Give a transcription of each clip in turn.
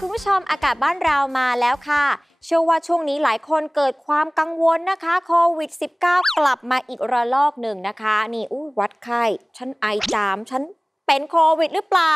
คุณผู้ชมอากาศบ้านเรามาแล้วค่ะ เชื่อว่าช่วงนี้หลายคนเกิดความกังวลนะคะโควิด -19 กลับมาอีกระลอกหนึ่งนะคะ นี่อู้วัดไข้ ฉันไอจาม ฉัน เป็นโควิดหรือเปล่า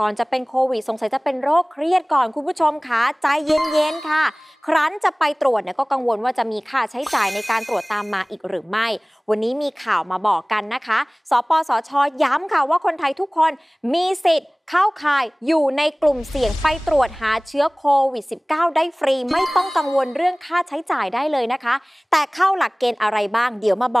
ก่อนจะเป็นโควิดสงสัยจะเป็นโรคเครียดก่อนคุณผู้ชมคะใจเย็นๆค่ะ ครั้นจะไปตรวจเนี่ยก็กังวลว่าจะมีค่าใช้จ่ายในการตรวจตามมาอีกหรือไม่ วันนี้มีข่าวมาบอกกันนะคะ สปสชย้ำค่ะว่าคนไทยทุกคนมีสิทธิ์เข้าข่ายอยู่ในกลุ่มเสี่ยงไปตรวจหาเชื้อโควิด -19 ได้ฟรี ไม่ต้องกังวลเรื่องค่าใช้จ่ายได้เลยนะคะ แต่เข้าหลักเกณฑ์อะไรบ้างเดี๋ยวมาบ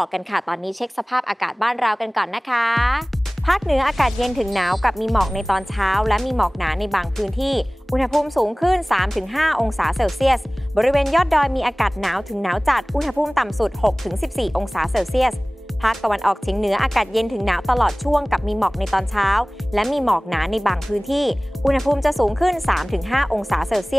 อกกันค่ะ ตอนนี้เช็คสภาพอากาศบ้านเรากันก่อนนะคะ ภาคเหนืออากาศเย็นถึงหนาวกับมีหมอกในตอนเช้า และมีหมอกหนาในบางพื้นที่ อุณหภูมิสูงขึ้น 3-5 องศาเซลเซียส บริเวณยอดดอยมีอากาศหนาวถึงหนาวจัด อุณหภูมิต่ำสุด 6-14 องศาเซลเซียส ภาคตะวันออกเฉียงเหนืออากาศเย็นถึงหนาวตลอดช่วงกับมีหมอกในตอนเช้า และมีหมอกหนาในบางพื้นที่ อุณหภูมิจะสูงขึ้น 3-5 องศาเซลเซี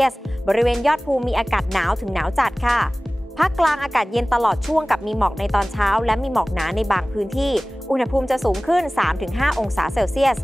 ยส บริเวณยอดภูมิมีอากาศหนาวถึงหนาวจัดค่ะ ภาคกลางอากาศเย็นตลอดช่วงกับมีหมอกในตอนเช้า และมีหมอกหนาในบางพื้นที่ อุณหภูมิจะสูงขึ้น 3-5 องศาเซลเซียส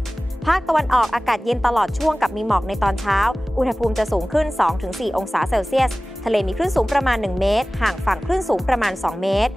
ภาคตะวันออกอากาศเย็นตลอดช่วงกับมีหมอกในตอนเช้า อุณหภูมิจะสูงขึ้น 2-4 องศาเซลเซียส ทะเลมีคลื่นสูงประมาณ 1 เมตร ห่างฝั่งคลื่นสูงประมาณ 2 เมตร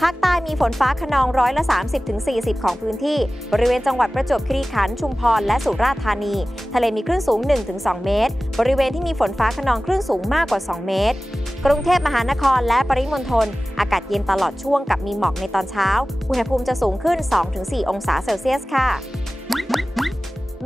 ภาคใต้มีฝนฟ้าขนองร้อยละ 30-40 ของพื้นที่ บริเวณจังหวัดประจวบคีรีขันธ์ชุมพรและสุราษฎร์ธานี ทะเลมีคลื่นสูง 1-2 เมตร บริเวณที่มีฝนฟ้าขนองคลื่นสูงมากกว่า 2 เมตร กรุงเทพมหานครและปริมณฑลอากาศเย็นตลอดช่วงกับมีหมอกในตอนเช้า อุณหภูมิจะสูงขึ้น 2-4 องศาเซลเซียสค่ะ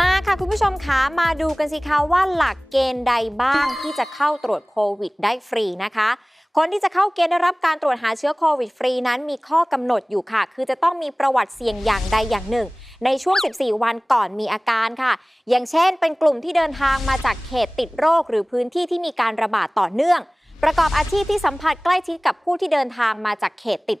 มาค่ะคุณผู้ชมคะมาดูกันสิคะว่าหลักเกณฑ์ใดบ้างที่จะเข้าตรวจโควิดได้ฟรีนะคะคนที่จะเข้าเกณฑ์ได้รับการตรวจหาเชื้อโควิดฟรีนั้นมีข้อกำหนดอยู่ค่ะ คือจะต้องมีประวัติเสี่ยงอย่างใดอย่างหนึ่ง ในช่วง 14 วันก่อนมีอาการค่ะ อย่างเช่น เป็นกลุ่มที่เดินทางมาจากเขตติดโรค หรือพื้นที่ที่มีการระบาดต่อเนื่อง ประกอบอาชีพที่สัมผัสใกล้ชิดกับผู้ที่เดินทางมาจากเขตติด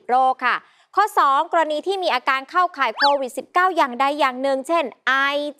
โรคค่ะ ข้อ 2 กรณีที่มีอาการเข้าข่ายโควิด -19 อย่างใดอย่างหนึ่ง เช่น ไอ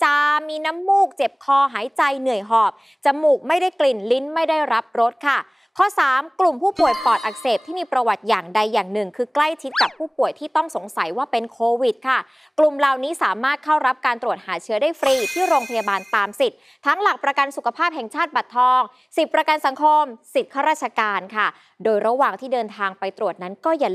จาม มีน้ำมูก เจ็บคอ หายใจเหนื่อยหอบ จมูกไม่ได้กลิ่นลิ้นไม่ได้รับรสค่ะข้อ 3 กลุ่มผู้ป่วยปอดอักเสบที่มีประวัติอย่างใดอย่างหนึ่ง คือใกล้ชิดกับผู้ป่วยที่ต้องสงสัยว่าเป็นโควิดค่ะ กลุ่มเหล่านี้สามารถเข้ารับการตรวจหาเชื้อได้ฟรีที่โรงพยาบาลตามสิทธิ์ ทั้งหลักประกันสุขภาพแห่งชาติบัตรทอง สิทธิประกันสังคม สิทธิข้าราชการค่ะ โดยระหว่างที่เดินทางไปตรวจนั้นก็อย่า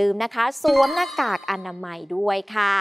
ลืมนะคะสวมหน้ากากอนามัยด้วยค่ะ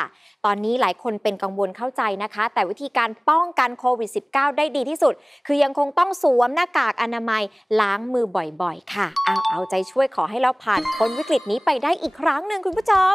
ตอนนี้หลายคนเป็นกังวลเข้าใจนะคะ แต่วิธีการป้องกันโควิด -19 ได้ดีที่สุด คือยังคงต้องสวมหน้ากากอนามัยล้างมือบ่อยค่ะเอาเอาใจช่วยขอให้เราผ่านพ้นวิกฤตนี้ไปได้อีกครั้งหนึ่งคุณผู้ชม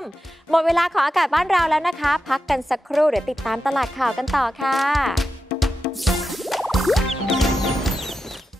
หมดเวลาของอากาศบ้านเราแล้วนะคะ พักกันสักครู่เดี๋ยวติดตามตลาดข่าวกันต่อค่ะ